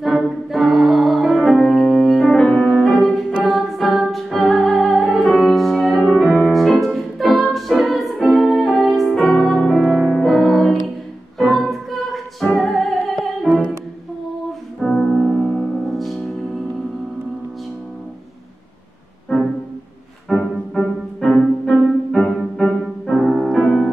тогда.